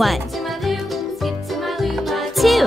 One, two,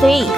three.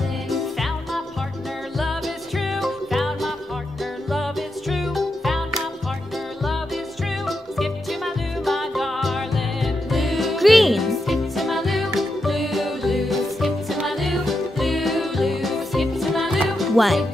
One,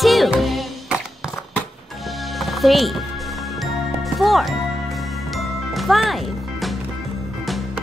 two, three, four, five,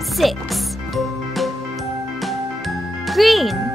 six. Green.